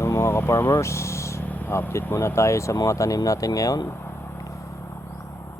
Hello mga ka-farmers? Update muna tayo sa mga tanim natin ngayon.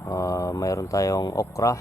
Ah, Mayroon tayong okra.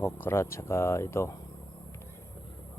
Okra tsaka ito.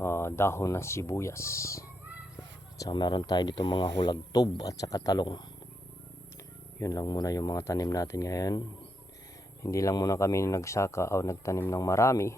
Ah, Dahon ng sibuyas. Tsaka meron tayo dito mga hulagtob at tsaka talong. Yun lang muna yung mga tanim natin ngayon. Hindi lang muna kami nagsaka o nagtanim ng marami.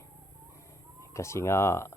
Kasi nga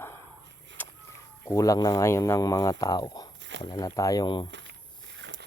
kulang na ngayon ng mga tao. Wala na tayong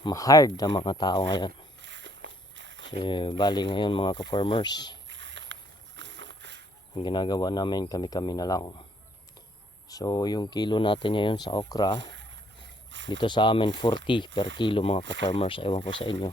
ma-hard na mga tao ngayon. Kasi bali ngayon mga ka-farmers, ang ginagawa namin kami-kami na lang. So yung kilo natin ngayon sa okra, dito sa amin 40 per kilo mga ka-farmers. Ewan ko sa inyo.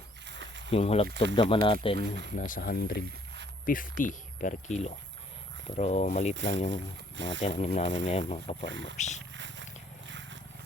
Yung hulagtob naman natin nasa 150 per kilo. Pero maliit lang yung mga tinanim namin ngayon mga ka-farmers.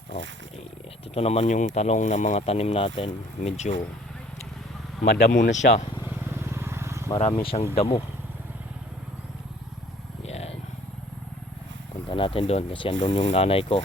Okay. Ito naman yung talong na mga tanim natin. Medyo madamo na siya. Marami siyang damo. Yan. Punta natin doon kasi andun yung nanay ko.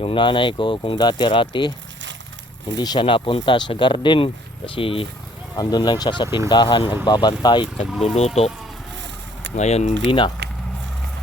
Yung nanay ko kung dati-rati hindi siya napunta sa garden kasi andun lang siya sa tindahan nagbabantay, nagluluto. Ngayon hindi na.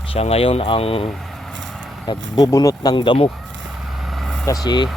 Siya ngayon ang nagbubunot ng damo kasi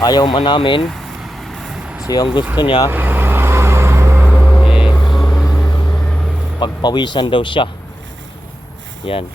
ayaw man namin. Kasi ang gusto niya eh pagpawisan daw siya. Yan.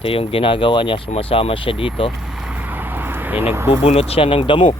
Ito yung ginagawa niya. Sumasama siya dito. Eh nagbubunot siya ng damo.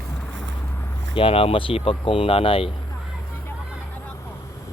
Yan ang masipag kong nanay.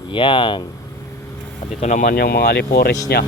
Yan. At ito naman yung mga alipores niya.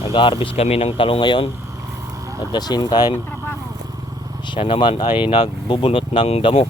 Nag-harvest kami ng talong ngayon at the same time, siya naman ay nagbubunot ng damo.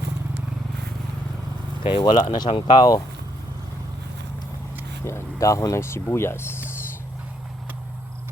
Kaya wala na siyang tao. Yan, dahon ng sibuyas.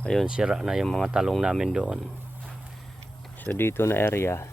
Ayun, sira na yung mga talong namin doon. So dito na area,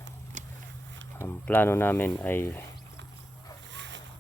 ang plano namin ay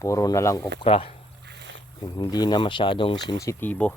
puro na lang okra. Yung hindi na masyadong sensitibo.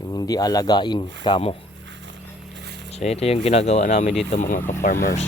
Yung hindi alagain kamo. So ito yung ginagawa namin dito mga ka-farmers.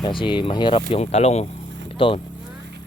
Kasi mahirap yung talong. Ito,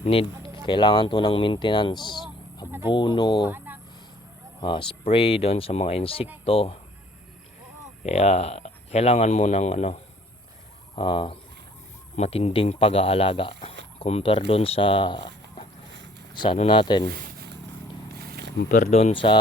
need, kailangan to ng maintenance. Abono, ah, spray doon sa mga insekto. Kaya kailangan mo ng ano, ah, matinding pag-aalaga. Compare doon sa sa ano natin. Compare doon sa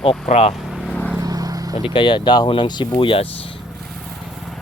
okra hindi kaya dahon ng sibuyas.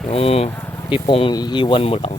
Yung tipong iiwan mo lang.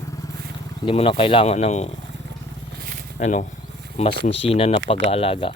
Hindi mo na kailangan ng ano masinsinan na pag-aalaga.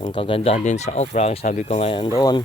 Ang kagandahan din sa okra ang sabi ko ngayon doon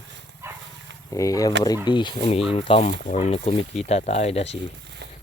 eh, everyday umi-income or kumikita tayo kasi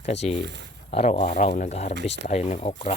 kasi araw-araw nag-harvest tayo ng okra.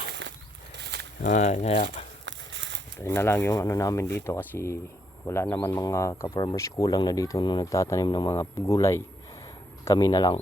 Ah, kaya na lang yung ano namin dito kasi wala naman mga ka-farmers kulang na dito nung nagtatanim ng mga gulay. Kami na lang.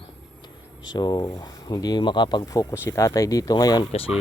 So hindi makapag-focus si tatay dito ngayon kasi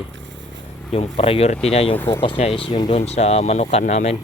yung priority niya yung focus niya is yun doon sa manukan namin.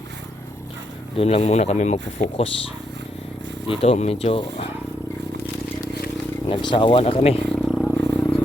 Doon lang muna kami magpo-focus. Dito medyo nagsawa na kami.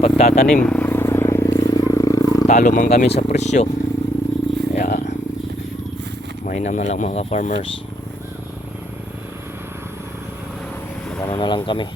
Pagtatanim talo man kami sa presyo mainam na lang mga farmers magano na lang kami.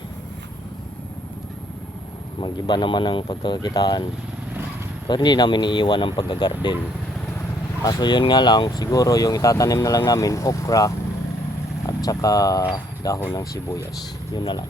Magiba naman ang pagkakakitaan pero hindi namin iiwan ang paggagarden. Kaso yun nga lang siguro yung itatanim na lang namin okra at saka dahon ng sibuyas. Yun na lang.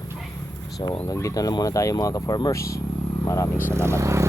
So hanggang dito na lang muna tayo mga ka-farmers. Maraming salamat